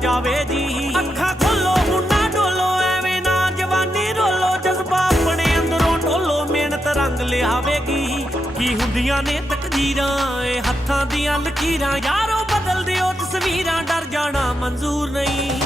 ਜਾਵੇ ਜੀ ਅੱਖਾਂ ਖੋਲੋ ਮੁੰਡਾ ਢੋਲੋ ਐਵੇਂ ਨਾ ਜਵਾਨੀ ਰੋਲੋ, ਜਜ਼ਬਾ ਆਪਣੇ ਅੰਦਰੋਂ ਢੋਲੋ ਮਿਹਨਤ ਰੰਗ ਲਿਆਵੇਗੀ। ਕੀ ਹੁੰਦੀਆਂ ਨੇ ਤਕਦੀਰਾਂ, ਇਹ ਹੱਥਾਂ ਦੀਆਂ ਲਕੀਰਾਂ, ਯਾਰੋ ਬਦਲ ਦਿਓ ਤਸਵੀਰਾਂ, ਡਰ ਜਾਣਾ ਮਨਜ਼ੂਰ ਨਹੀਂ।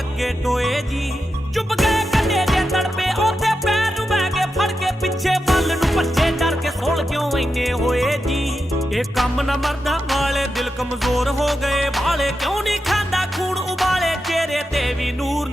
ਅੱਗੇ ਟੋਏ ਜੀ। ਚੁੱਪ ਗਏ ਕੰਡੇ ਦੇ ਤੜਪੇ ਉਥੇ ਪੈਰ ਨੂੰ ਬਹਿ ਕੇ ਫੜ ਕੇ ਪਿੱਛੇ ਵੱਲ ਨੂੰ ਭੱਜੇ ਡਰ ਕੇ ਸੋਲ ਕਿਉਂ ਐਨੇ ਹੋਏ ਜੀ? ਇਹ ਕੰਮ ਨਾ ਮਰਦਾ, ਵਾਲੇ ਦਿਲ ਕਮਜ਼ੋਰ ਹੋ ਗਏ। ਵਾਲੇ ਕਿਉਂ ਨਹੀਂ ਖਾਂਦਾ, ਖੂਨ ਉਬਾਲੇ, ਚਿਹਰੇ ਤੇ ਵੀ ਨੂਰ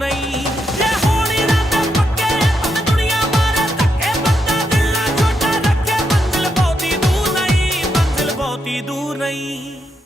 ਦੂਰ ਨਹੀਂ।